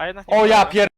a jednak nie O ja pier...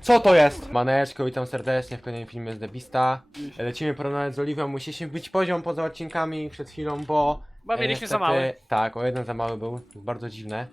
Co to jest? Maneczko, witam serdecznie w kolejnym filmie z Debista. Lecimy porozmawiać z Oliwią, musieliśmy być poziom poza odcinkami przed chwilą, bo... Bo e, mieliśmy za mały. Tak, o jeden za mały był, bardzo dziwne.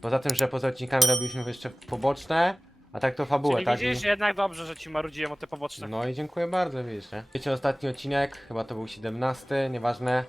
Poza tym, że poza odcinkami robiliśmy jeszcze poboczne, a tak to fabułę, Czyli tak? widzisz, I- jednak dobrze, że ci marudziłem o te poboczne. No i dziękuję bardzo, widzisz, nie? Wiecie, ostatni odcinek, chyba to był 17, nieważne.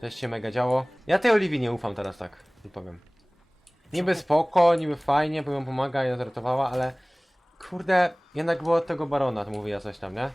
Też się mega działo. Ja tej Oliwii nie ufam teraz tak, nie powiem. Niby spoko, niby fajnie, bo ją pomaga i zratowała, ale... Kurde, jednak było od tego barona, to mówiła coś tam, nie?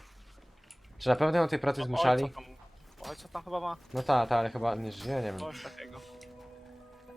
Czy na pewno ją tej pracy O, zmuszali? Ojca tam, ojca tam chyba ma No ta, ta, ale chyba nie żyje, nie wiem. coś takiego.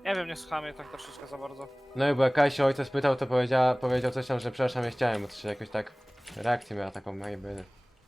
Nie wiem, nie słuchamy tak troszeczkę za bardzo. No i bo jak Kaj się ojca spytał, to powiedziała, powiedział coś tam, że przepraszam, nie chciałem, bo coś jakoś tak... Reakcję miała taką, jakby...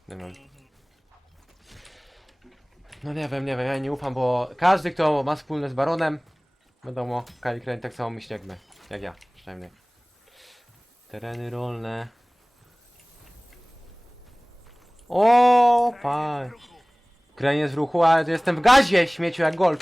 Nie wiem. No nie wiem, nie wiem, ja nie ufam, bo każdy, kto ma wspólne z Baronem, wiadomo, Kali Crane tak samo myśli jak my, jak ja, przynajmniej. Tereny rolne. O, pan. Crane jest w ruchu, ale to jestem w gazie, śmieciu jak golf.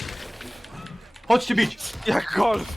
Chodźcie bić! Jak golf!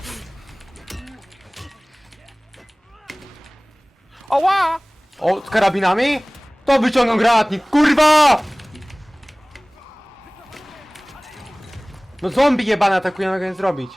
Oła! O, z karabinami? To wyciągam granatnik, kurwa! No zombie jebane atakują, jak więc zrobić?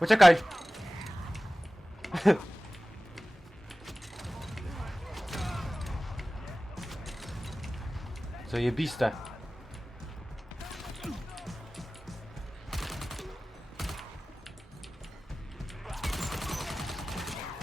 Poczekaj. Co jebiste.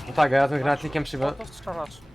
No tak, a ja tym granatnikiem przywo... To strzelacz.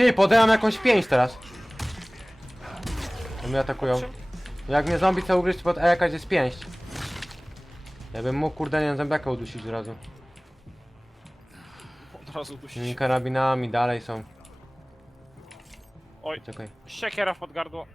Ty, podejmam jakąś pięść teraz. No mnie atakują. Jak mnie zombie chce ugryźć pod E jakaś jest pięść. Ja bym mógł kurde nie zombiaka udusić od razu. Od razu Tymi dusić. karabinami dalej są. Oj, Czekaj. siekiera w podgardło.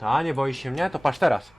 Ta, nie boisz się mnie? To patrz teraz.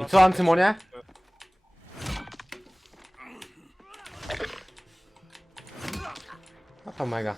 I co Ancymonie? To mega.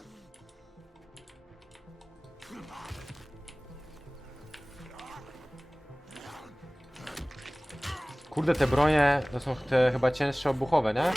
Kurde, te bronie to są te chyba cięższe obuchowe, nie?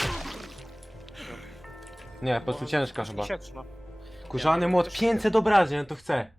Nie, po prostu ciężka chyba. Sieczna. Kurzany młot 500 obrażeń, to chcę.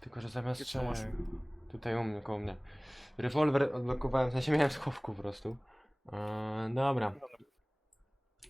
Tylko, że zamiast Gdzie Tutaj u mnie, koło mnie. Rewolwer odblokowałem, w sensie miałem schowku po prostu. Eee, dobra.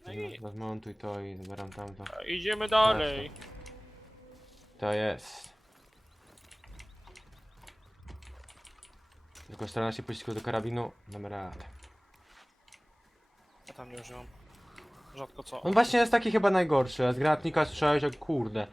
No i Rozmontuj to i zabieram tamto. idziemy dalej. To jest. Tylko 14 pocisków do karabinu. Damy radę. Ja tam nie używam. Rzadko co. On właśnie jest taki chyba najgorszy, a z granatnika strzałeś jak kurde.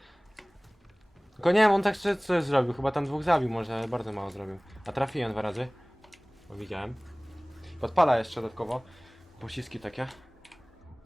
Tylko nie wiem, on tak coś coś zrobił, chyba tam dwóch zabił może, ale bardzo mało zrobił. A trafiłem dwa razy. Bo widziałem. Podpala jeszcze dodatkowo. Pociski takie.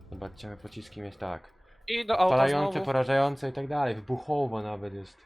Zobaczcie, pociski mieć tak. I do auta Palające, znowu. porażające i tak dalej. Wybuchowo nawet jest.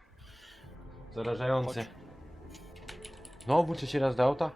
Zarażający. Chodź. Znowu trzeci raz do auta?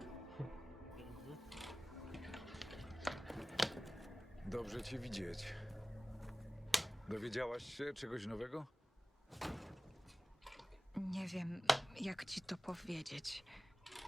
Dobrze cię widzieć. Dowiedziałaś się czegoś nowego? Nie wiem, jak ci to powiedzieć.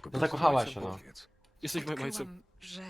Po No prostu się, no. powiedz. Jesteś moim ojcem. Odkryłam, że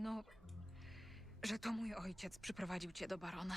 no. Że to mój ojciec przyprowadził cię do barona.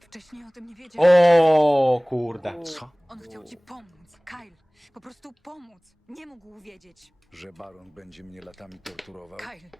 Wcześniej o tym nie wiedziałem. O kurde. Co? On chciał ci pomóc, Kyle. Po prostu pomóc. Nie mógł wiedzieć. Że baron będzie mnie latami torturował? Kyle.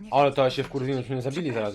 Nie Ale chcę to cię się wkurwiłem, że mnie zabili zaraz.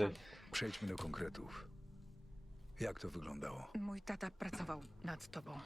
Przejdźmy do konkretów. Jak to wyglądało? Mój tata pracował nad tobą.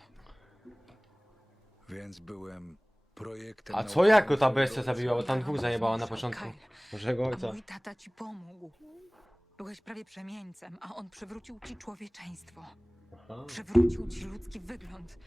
Więc byłem projektem... A co jak go ta bestia zabiła, bo tam dwóch zajebała na początku. Kyle, Może go a ojca. mój tata ci pomógł. Byłeś prawie przemieńcem, a on przywrócił ci człowieczeństwo. Przywrócił ci ludzki wygląd.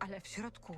Ale w środku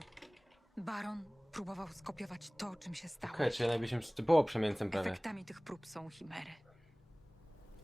baron próbował skopiować to, czym się stało. Okej, czyli najbyśmy to było przemieńcem prawie. Efektami tych prób są chimery.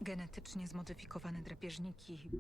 Genetycznie zmodyfikowane drapieżniki,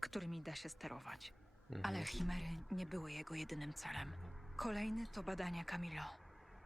którymi da się sterować. Mhm. Ale chimery nie były jego jedynym celem. Kolejny to badania Camilo.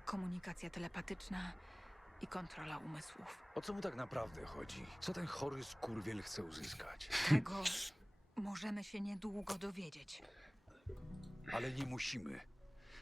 komunikacja telepatyczna i kontrola umysłów. O co mu tak naprawdę chodzi? Co ten chory skurwiel chce uzyskać? Tego możemy się niedługo dowiedzieć. Ale nie musimy.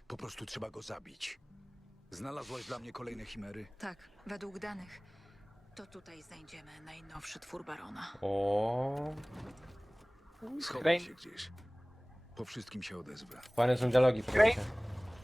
Po prostu trzeba go zabić. Znalazłaś dla mnie kolejne chimery? Tak, według danych, to tutaj znajdziemy najnowszy twór barona. O, Schowaj Crane- się gdzieś. Po wszystkim się odezwę. fajne są dialogi.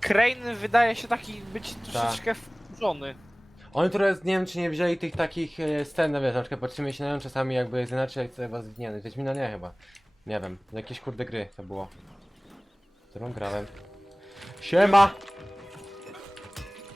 Crane wydaje się taki być troszeczkę wkurzony. Oni teraz nie wiem czy nie wzięli tych takich e, scen, no wiesz, na przykład patrzymy się na nią czasami jakby jest inaczej jak was winiany. Wiedźmina nie chyba. Nie wiem, jakieś kurde gry to było. Którą grałem. Siema!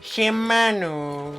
Siemanu!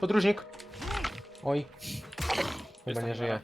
Podróżnik! Oj. Chyba nie żyje.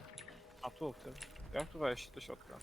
A tu, w tym. Jak tu wejść do środka?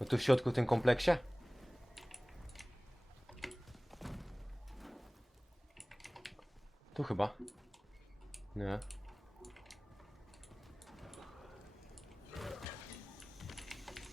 No tu w środku w tym kompleksie? Tu chyba. Nie.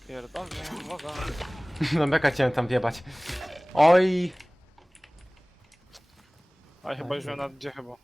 Pierdolnie, uwaga. No beka chciałem tam wjebać. Oj! A chyba już wiem na gdzie chyba.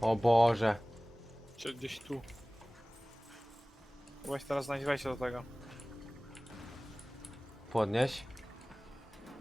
O Boże. Czy gdzieś tu. Weź teraz znajdź wejście do tego. Podnieś.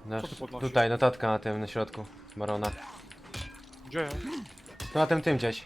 Na, Co ty podnosisz? tutaj, notatka na tym, na środku. Barona. Gdzie? To na tym, tym gdzieś.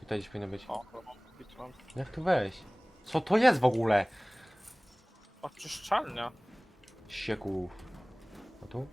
Tutaj gdzieś powinno być. O, tu mam. Jak tu wejść? Co to jest w ogóle? Oczyszczalnia. Sieków. A tu?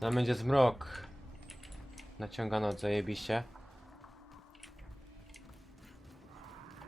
Tam będzie zmrok. Naciąga noc, zajebiście.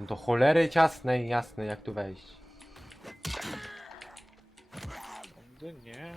No do cholery ciasnej, jasne, jak tu wejść. Tędy nie.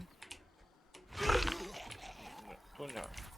Nie, tu nie.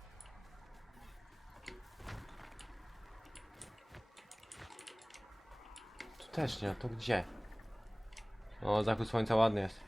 Też nie, to gdzie? O, zachód słońca ładny jest.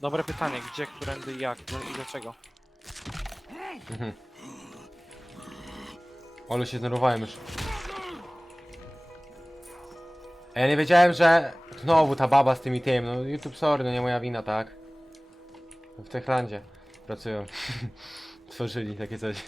Dobre pytanie, gdzie, którędy, jak no i dlaczego? Mhm. Olu się zdenerwowałem już. A ja nie wiedziałem, że znowu ta baba z tymi tym, no YouTube sorry, no nie moja wina, tak? W Techlandzie pracują. Tworzyli takie coś.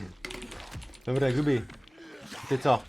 Dobra, grubi. Ty co?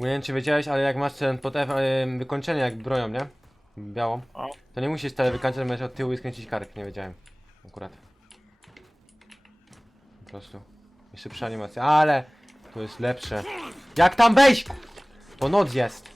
Nie wiem czy wiedziałeś, ale jak masz ten pod F, em, wykończenie jak broją, nie? Białą. O. To nie musisz wcale wykańczać, możesz od tyłu i skręcić kark, nie wiedziałem. Akurat. Po prostu. Jeszcze szybsza animacja, ale to jest lepsze. Jak tam wejść? To noc jest.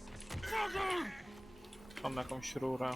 Mam jakąś rurę.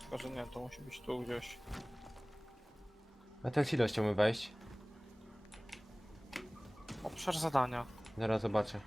Tylko, że nie, to musi być tu gdzieś. Na ten silo chciałbym wejść. Obszar zadania. Zaraz zobaczę.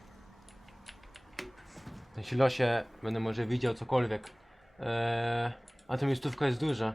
W tym silosie będę może widział cokolwiek. Eee, a ta miejscówka jest duża.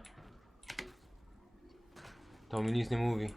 To mi nic nie mówi.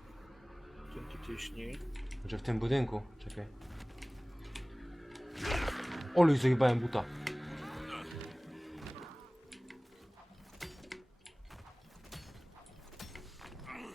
Dzięki ciśnij. Że w tym budynku. Czekaj. Oluj, zajebałem buta.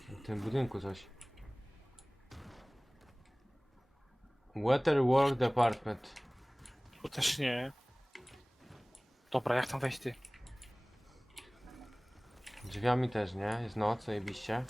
W tym budynku coś. Waterwork Department. Tu też nie. Dobra, jak tam wejść ty? Drzwiami też nie, jest noc, zajebiście.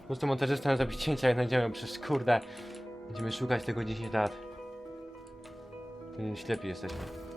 Po prostu montażysta na zrobić cięcia jak znajdziemy, przecież kurde Będziemy szukać tego 10 lat ślepi jesteśmy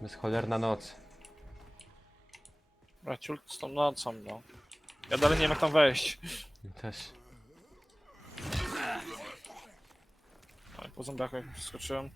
Bezcholerna noc Braciul z tą nocą, no. Ja dalej nie wiem jak tam wejść. Też Ale po zombiaku jak przeskoczyłem.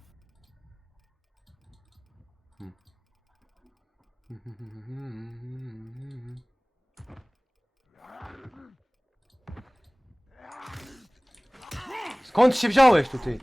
Skąd się wziąłeś tu ty?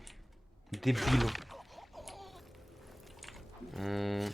Debilu mm.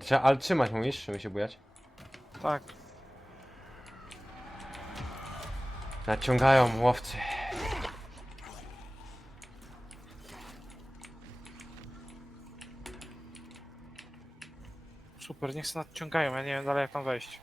Trzeba ale trzymać mówisz, żeby się bujać? Tak. Nadciągają łowcy. Super, niech się nadciągają, ja nie wiem dalej jak tam wejść.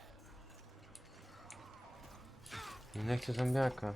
Nie chcę zombiaka.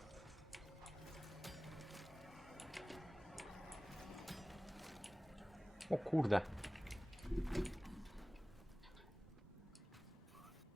O kurde.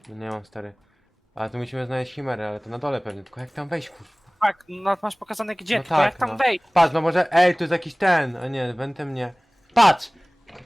No nie mam stary. Ale tu musimy znaleźć chimerę, ale to na dole pewnie, tylko jak tam wejść kurwa? Tak, no, masz pokazane gdzie, No tylko tak, jak tam no. wejść. Patrz, no może, ej, tu jest jakiś ten, a nie, wentem nie. Patrz!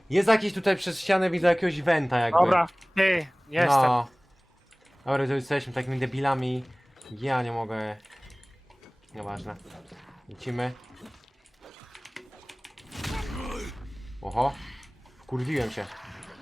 Jest jakiś tutaj przez ścianę, widzę jakiegoś wenta jakby. Dobra, ty, jestem. No. Dobra, to jesteśmy takimi debilami. Ja nie mogę. Nieważne. Lecimy. Oho. Wkurwiłem się.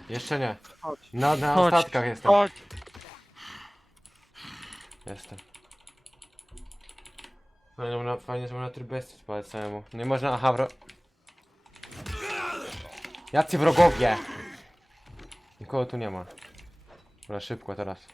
Jeszcze nie. Chodź. Na, na Chodź. ostatkach jestem. Chodź. Jestem. Fajnie, że można, fajnie, że można tryb bestii spalać samemu. Nie można, aha, wro... Jacy wrogowie! Nikogo tu nie ma. Dobra, szybko teraz.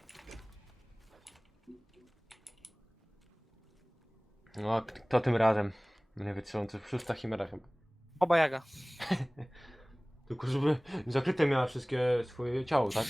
No, k- kto tym razem? Nie to szósta chimera chyba. Baba Jaga. Tylko żeby zakryte miała wszystkie swoje ciało, tak?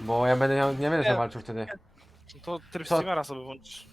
Bo ja będę miał, nie będę Nie. walczył wtedy. No to tryb Co? streamera sobie włączysz.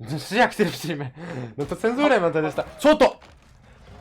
No, Jak ty przyjmę? No to cenzurę mam wtedy sta... Co to?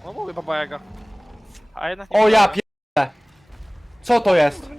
No mówię Baba Jaga. A jednak nie O ja pierdolę! Co to jest?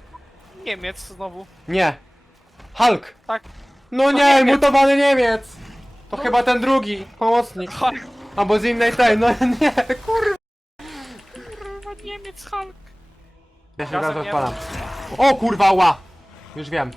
Niemiec znowu. Nie. Hulk! Tak. No nie, Niemiec. mutowany Niemiec! To chyba ten drugi, pomocnik. Albo z innej tej, no nie, kurwa. Niemiec Hulk. Ja się Gazem raz nie odpalam. O kurwa, ła! Już wiem.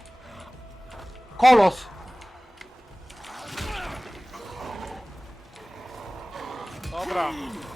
Kolos! Dobra.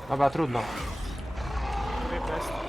Dobra, trudno. Jest.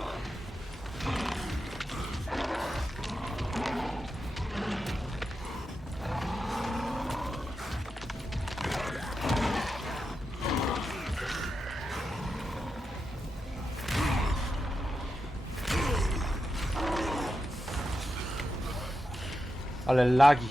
Ale lagi.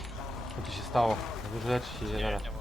Co tu się stało? Dużo rzeczy się dzieje Nie, teraz. nie ma.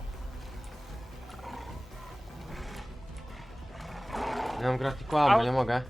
Nie mam grafikłamy, Au. nie mogę.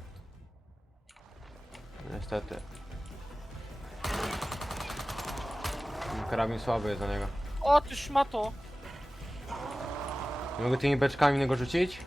Niestety. Karabin słaby jest na niego. O, ty szmato. Nie mogę tymi beczkami niego rzucić?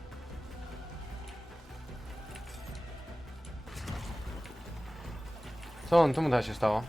Co on, co mu teraz się stało?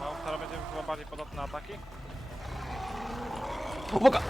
No, teraz będziemy chyba bardziej podatny na ataki. Uwaga!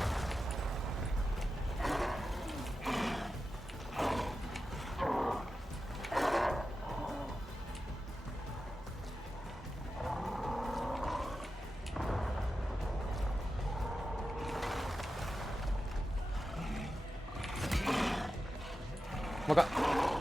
Uwaga!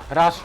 Raz!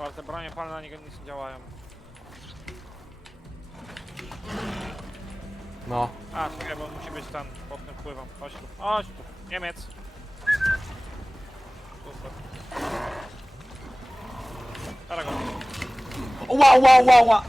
Ale te bronie palne na niego nic nie działają. No. A, czekaj, bo musi być ten pod tym wpływem. Chodź tu. Chodź tu. Niemiec. Super. Aragon. Ła, ła, ła, ła!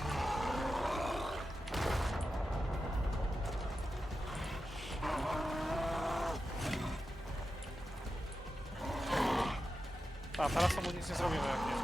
A, teraz to mu nic nie zrobimy, jak nie.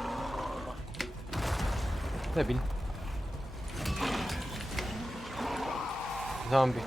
Debil. Zombie.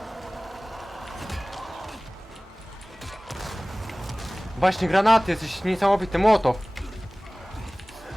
Właśnie granaty, jesteś niesamowity, motow.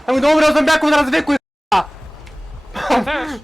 Ej, dobra, zombiaków zaraz zwykły k***a. Też!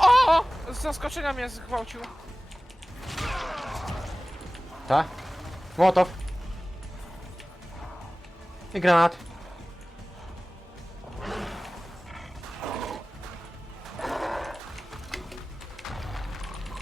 O! Z zaskoczenia mnie zgwałcił. Ta? Motow. I granat.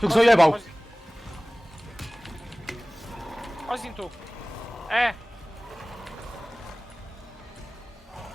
Tu kto jebał? Chodź- Chodź z nim tu. E!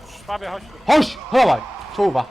Szwabie, chodź tu. Chodź, dawaj, czuwa.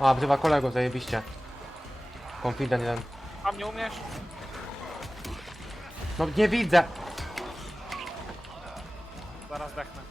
A, wzywa kolegów, zajebiście. Confident jeden. A mnie umiesz? No nie widzę. Zaraz dechnę.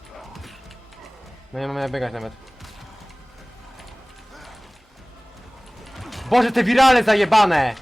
No nie mamy jak biegać nawet. Boże, te wirale zajebane!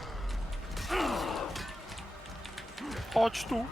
Chodź tu.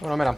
Dobra, mieram.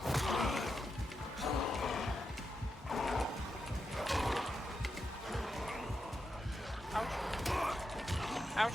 Auć.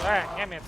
Tu, e, Niemiec.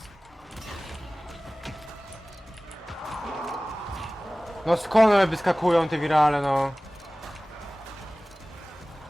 No skąd one wyskakują te wirale, no?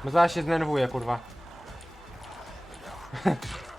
Bo zaraz się zdenerwuję, kurwa.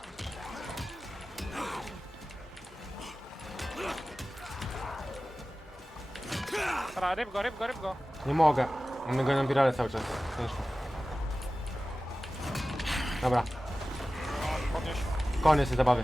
Dobra, ryb go, ryb go, ryb go. Nie mogę. Mamy gonią wirale cały czas. Ciężko. Dobra, Podnieś. koniec tej zabawy.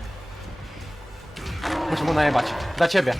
Muszę mu najebać. Dla ciebie.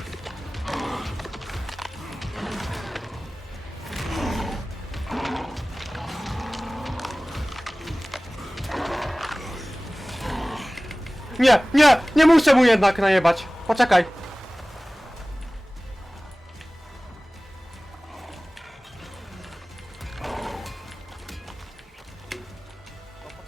Nie, nie, nie muszę mu jednak najebać. Poczekaj.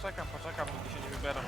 Poczekam, poczekam, nigdy się nie wybieram.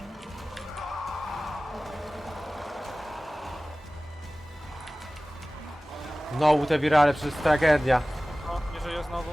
Znowu te wirale, przecież tragedia. No, nie żyję znowu.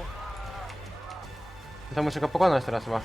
To muszę go pokonać teraz chyba.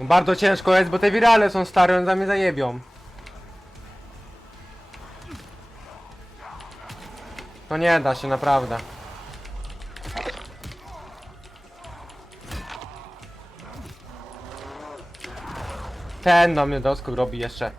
Bardzo ciężko jest, bo te wirale są stare, one za mnie zajebią. To nie da się, naprawdę. Ten do mnie doskok robi jeszcze.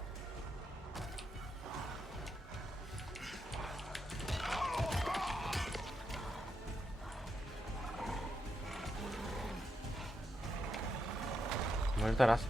Może teraz.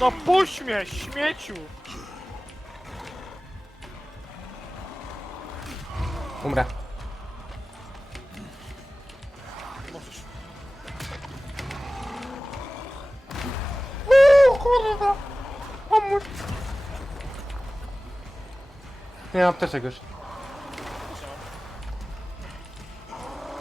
No puść mnie, śmieciu! Umrę. Nie mam apteczek już.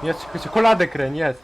Jest czekoladę kreń, jest.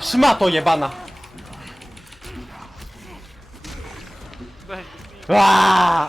Szmato jebana! Weź, Aaaa!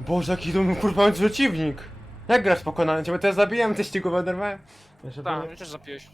Boże, jaki to był kurwa przeciwnik! Jak grasz pokonany? Ciebie też zabijam, też ci go? Jeszcze Tak, powiem- też zapiłeś.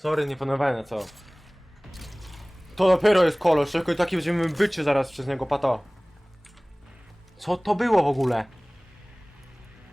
Sorry, nie panowałem na co. To dopiero jest kolosz, tylko taki będziemy bycie zaraz przez niego pato. Co to było w ogóle?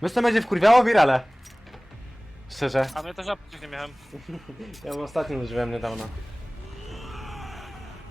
Wiesz co będzie wkurwiało wirale? Szczerze. A mnie też apteczek nie miałem. Ja bym ostatnio użyłem niedawno.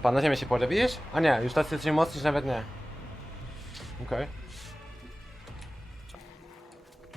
Pan na ziemię się położy, widzisz? A nie, już tacy jesteśmy mocni, że nawet nie. Okej.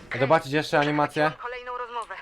Okay. Zobaczyć jeszcze animację? Kolejną rozmowę.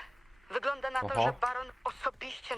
Wygląda na to, Oho. że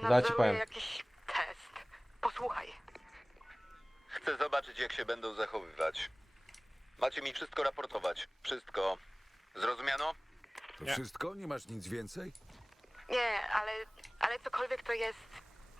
Zaraz ci nadzoruje powiem. jakiś test. Posłuchaj. Chcę zobaczyć, jak się będą zachowywać. Macie mi wszystko raportować. Wszystko. Zrozumiano? To Nie. wszystko? Nie masz nic więcej? Nie, ale, ale cokolwiek to jest,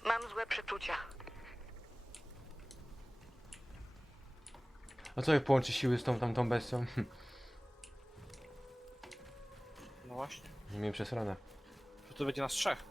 mam złe przeczucia. A co jak połączy siły z tą tamtą bestią? No właśnie. Nie miałem przesrane. Że to będzie nas trzech.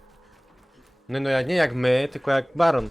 No no jak nie jak my, tylko jak baron.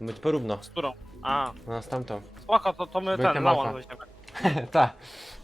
Być porówno. Z którą? A, No z tamtą. spoko, to, to my ten, Małpa. Lawan weźmiemy. Ta.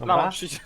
Dobra? Lawan przyjdzie.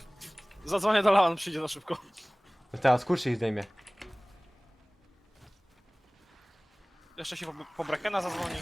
Zadzwonię do Lawan, przyjdzie na szybko. Teraz kurczę ich zdejmie. Jeszcze się po, po Brakena zadzwoni.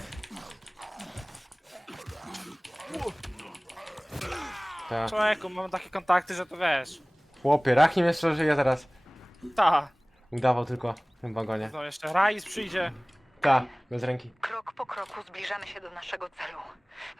Ta. Człowieku, mamy takie kontakty, że to wiesz. Chłopie, Rachim jeszcze żyje teraz. Ta, Udawał tylko w tym wagonie. no jeszcze Raiz przyjdzie. Ta, bez ręki. Krok po kroku zbliżamy się do naszego celu.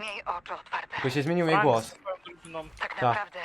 Miej oczy otwarte. Tylko się zmienił jej Frank głos. ze swoją drużyną. Tak Ta. naprawdę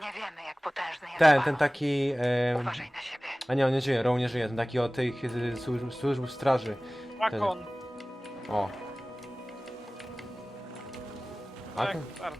nie wiemy, jak potężny jest Ten, ten taki... em, Uważaj na siebie. a nie, on nie żyje, Row nie żyje, ten taki od tych y, służb, służb straży. tak on. O. A Tak, ten tak.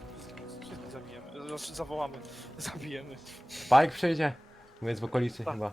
Wszystkich zabijemy. Znaczy, zawołamy. Zabijemy. Spike przyjdzie? Jest w okolicy Tak. chyba.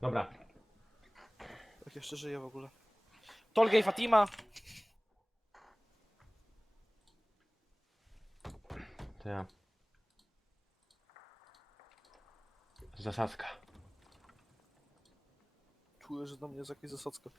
Dobra. Jak jeszcze żyje w ogóle. Tolgej Fatima. To ja. Zasadzka. Czuję, że do mnie jest jakaś zasadzka.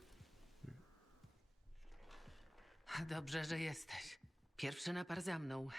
Dobrze, że jesteś. Pierwszy napar za mną.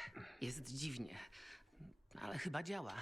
Jest dziwnie, ale chyba działa.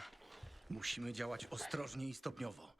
Musimy działać ostrożnie i stopniowo.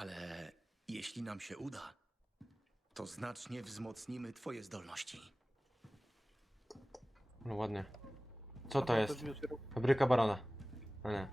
Ale jeśli nam się uda, to znacznie wzmocnimy twoje zdolności. No ładnie. Co to jest? Fabryka barona. A nie.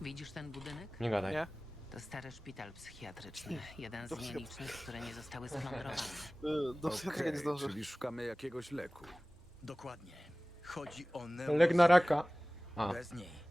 Widzisz ten budynek? Nie gadaj. Nie. To stary szpital psychiatryczny. Jeden z nielicznych, które nie zostały splądrowane. Yy, do okay, Okej, nie zdążę. czyli szukamy jakiegoś leku. Dokładnie. Chodzi o Lek na raka. A, Bez niej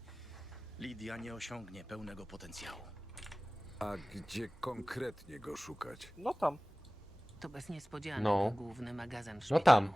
Lidia nie osiągnie pełnego potencjału. A gdzie konkretnie go szukać? No tam. To bez niespodzianek No. główny magazyn No szpitalu. tam.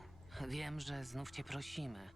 Wiem, że znów cię prosimy.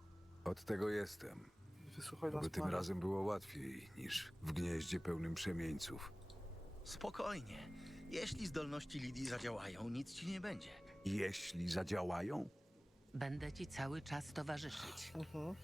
Od tego jestem. Wysłuchaj nas Aby tym razem było łatwiej niż w gnieździe pełnym przemieńców. Spokojnie. Jeśli zdolności Lidii zadziałają, nic ci nie będzie. Jeśli zadziałają? Będę ci cały czas towarzyszyć. Mhm.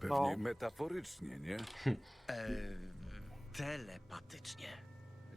Pewnie No. metaforycznie, nie? E, telepatycznie.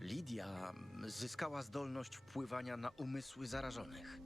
Lidia zyskała zdolność wpływania na umysły zarażonych.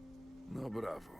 No brawo.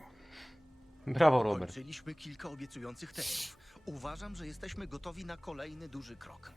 Brawo, Robert. Kończyliśmy kilka obiecujących testów. Uważam, że jesteśmy gotowi na kolejny duży krok.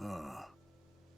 A,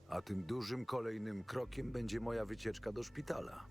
a tym dużym kolejnym krokiem będzie moja wycieczka do szpitala.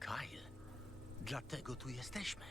Kyle, dlatego tu jesteśmy.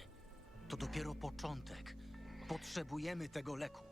To dopiero początek. Potrzebujemy tego leku.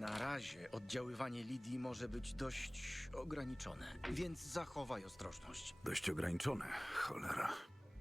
Na razie oddziaływanie Lidii może być dość ograniczone, więc zachowaj ostrożność. Dość ograniczone, cholera.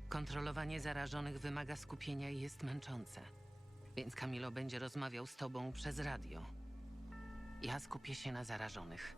Kontrolowanie zarażonych wymaga skupienia i jest męczące. Więc Camilo będzie rozmawiał z tobą przez radio. Ja skupię się na zarażonych.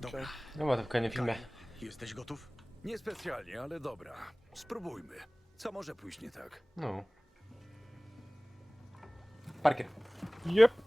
Dobra, No bo to w kolejnym filmie. Jesteś gotów? Niespecjalnie, ale dobra. Spróbujmy. Co może pójść nie tak? No. Parkier. Jep.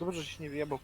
Dobrze, że się nie wyjebał.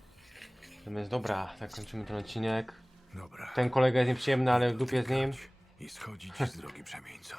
Natomiast dobra, tak kończymy ten odcinek. Dobra. Ten kolega jest nieprzyjemny, ale w dupie z nim. I schodzić z drogi przemieńcom.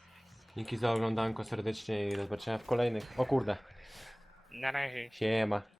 Dzięki za oglądanko serdecznie i do zobaczenia w kolejnych. O kurde. Na razie. Siema.